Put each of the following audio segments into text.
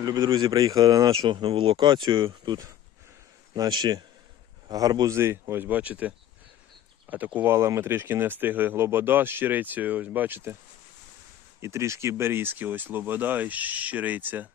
Любі друзі, приїхали на нашу нову локацію. Тут наші гарбузи, ось бачите. Атакували ми трішки не встигли лобода з щирицею, ось бачите. І трішки берізки, ось лобода і щириця.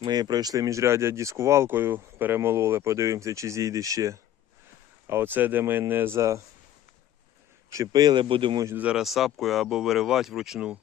Ми пройшли міжряддя дискувалкою, перемололи, подивимося, чи зійде ще. А оце, де ми не зачепили, будемо зараз сапкою або виривати вручну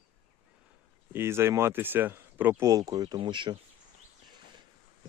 і займатися прополкою, тому що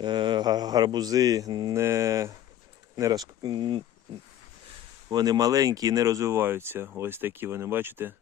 е, гарбузи не, не роз... вони маленькі і не розвиваються. Ось такі вони, бачите?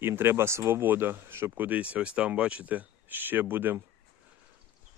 Їм треба свобода, щоб кудись ось там, бачите, ще будемо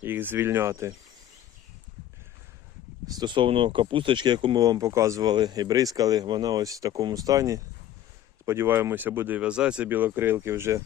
їх звільняти. Стосовно капусточки, яку ми вам показували і бризкали, вона ось в такому стані. Сподіваємося, буде в'язатися білокрилки вже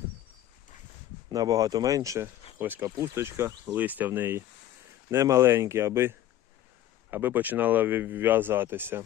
набагато менше. Ось капусточка, листя в неї не маленькі, аби, аби починала в'язатися.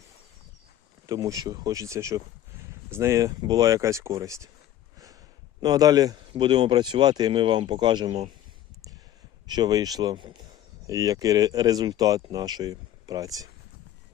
Тому що хочеться, щоб з неї була якась користь. Ну а далі будемо працювати і ми вам покажемо, що вийшло і який результат нашої праці.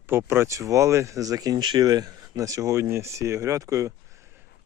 Попрацювали, закінчили на сьогодні з цією грядкою.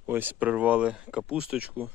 Ось прорвали капусточку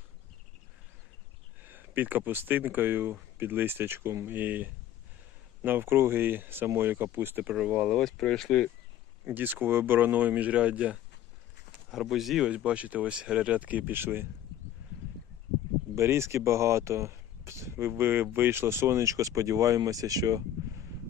під капустинкою, під листячком і навкруги самої капусти прорвали. Ось пройшли дисковою бороною міжряддя гарбузів. Ось бачите, ось рядки пішли. Берізки багато. Ви- ви- Вийшло сонечко, сподіваємося, що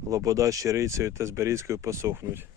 лобода з щирицею та з берізкою посохнуть.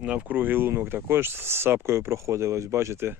Навкруги лунок також з сапкою проходило, ось бачите,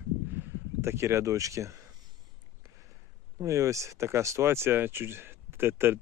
такі рядочки. Ну і ось така ситуація.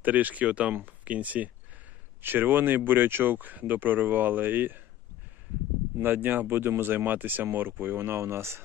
Трішки отам в кінці червоний бурячок допроривали і на днях будемо займатися морквою. Вона у нас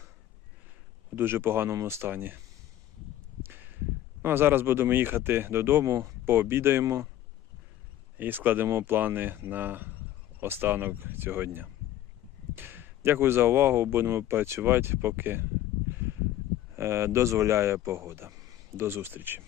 в дуже поганому стані. Ну а зараз будемо їхати додому, пообідаємо і складемо плани на останок цього дня. Дякую за увагу. Будемо працювати, поки е, дозволяє погода. До зустрічі!